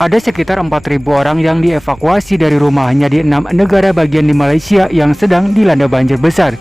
Ada sekitar 4.000 orang yang dievakuasi dari rumahnya di enam negara bagian di Malaysia yang sedang dilanda banjir besar,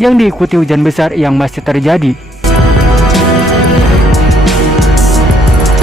yang diikuti hujan besar yang masih terjadi.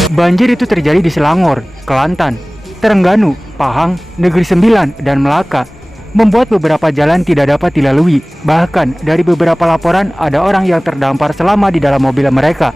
Banjir itu terjadi di Selangor, Kelantan, Terengganu, Pahang, Negeri Sembilan, dan Melaka, membuat beberapa jalan tidak dapat dilalui. Bahkan, dari beberapa laporan ada orang yang terdampar selama di dalam mobil mereka.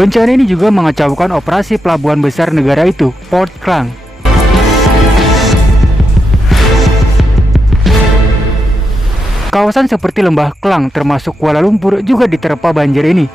Bencana ini juga mengacaukan operasi pelabuhan besar negara itu, Port Klang. Kawasan seperti Lembah Klang termasuk Kuala Lumpur juga diterpa banjir ini.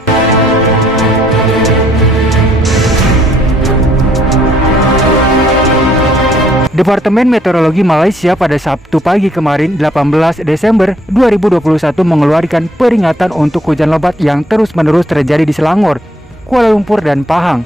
Departemen Meteorologi Malaysia pada Sabtu pagi kemarin 18 Desember 2021 mengeluarkan peringatan untuk hujan lebat yang terus-menerus terjadi di Selangor, Kuala Lumpur, dan Pahang.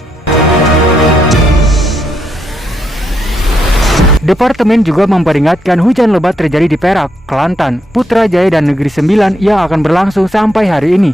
Departemen juga memperingatkan hujan lebat terjadi di Perak, Kelantan, Putrajaya, dan Negeri Sembilan yang akan berlangsung sampai hari ini.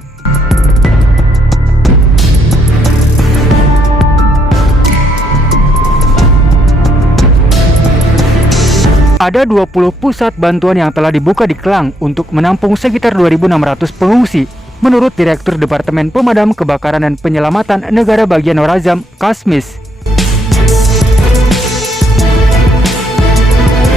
Ada 20 pusat bantuan yang telah dibuka di Kelang untuk menampung sekitar 2.600 pengungsi, menurut Direktur Departemen Pemadam Kebakaran dan Penyelamatan Negara Bagian Orazam, Kasmis.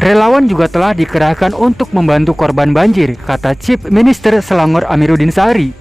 Relawan juga telah dikerahkan untuk membantu korban banjir, kata Chief Minister Selangor Amiruddin Sari.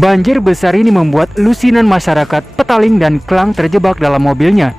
Banjir besar ini membuat lusinan masyarakat Petaling dan Klang terjebak dalam mobilnya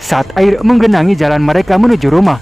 saat air menggenangi jalan mereka menuju rumah.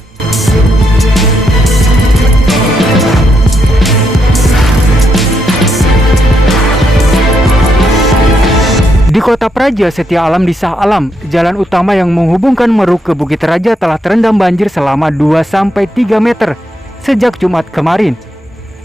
Di kota Praja, Setia Alam di Sah Alam, jalan utama yang menghubungkan Meru ke Bukit Raja telah terendam banjir selama 2-3 meter sejak Jumat kemarin.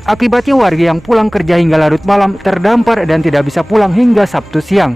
Akibatnya warga yang pulang kerja hingga larut malam terdampar dan tidak bisa pulang hingga Sabtu siang.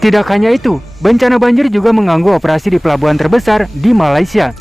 Tidak hanya itu, bencana banjir juga mengganggu operasi di pelabuhan terbesar di Malaysia.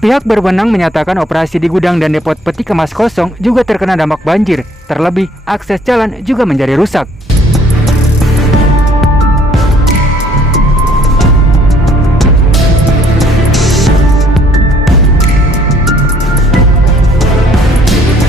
Pihak berwenang menyatakan operasi di gudang dan depot peti kemas kosong juga terkena dampak banjir. Terlebih, akses jalan juga menjadi rusak.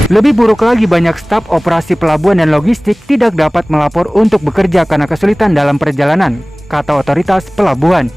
Lebih buruk lagi banyak staf operasi pelabuhan dan logistik tidak dapat melapor untuk bekerja karena kesulitan dalam perjalanan, kata otoritas pelabuhan.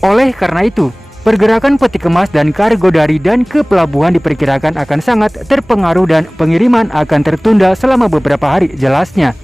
Oleh karena itu, pergerakan peti kemas dan kargo dari dan ke pelabuhan diperkirakan akan sangat terpengaruh dan pengiriman akan tertunda selama beberapa hari jelasnya.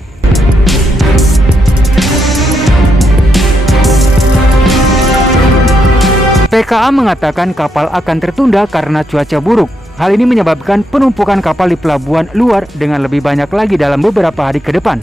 PKA mengatakan kapal akan tertunda karena cuaca buruk. Hal ini menyebabkan penumpukan kapal di pelabuhan luar dengan lebih banyak lagi dalam beberapa hari ke depan.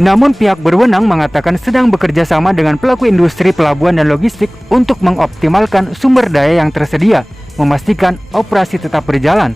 Namun pihak berwenang mengatakan sedang bekerja sama dengan pelaku industri pelabuhan dan logistik untuk mengoptimalkan sumber daya yang tersedia, memastikan operasi tetap berjalan.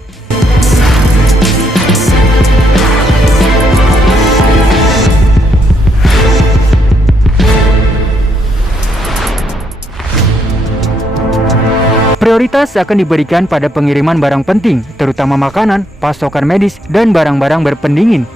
Prioritas akan diberikan pada pengiriman barang penting, terutama makanan, pasokan medis, dan barang-barang berpendingin.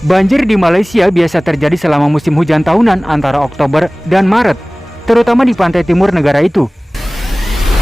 Banjir di Malaysia biasa terjadi selama musim hujan tahunan antara Oktober dan Maret, terutama di pantai timur negara itu.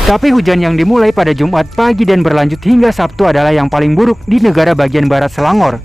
Tapi hujan yang dimulai pada Jumat pagi dan berlanjut hingga Sabtu adalah yang paling buruk di negara bagian barat Selangor.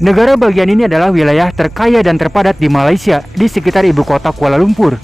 Negara bagian ini adalah wilayah terkaya dan terpadat di Malaysia, di sekitar ibu kota Kuala Lumpur.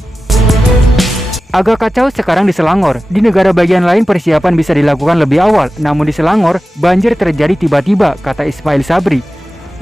Agak kacau sekarang di Selangor. Di negara bagian lain persiapan bisa dilakukan lebih awal, namun di Selangor banjir terjadi tiba-tiba, kata Ismail Sabri.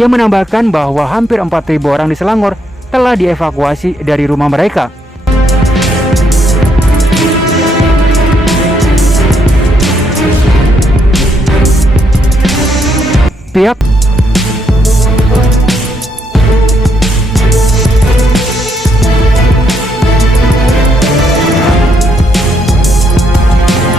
Yang menambahkan bahwa hampir 4.000 orang di Selangor telah dievakuasi dari rumah mereka. Pihak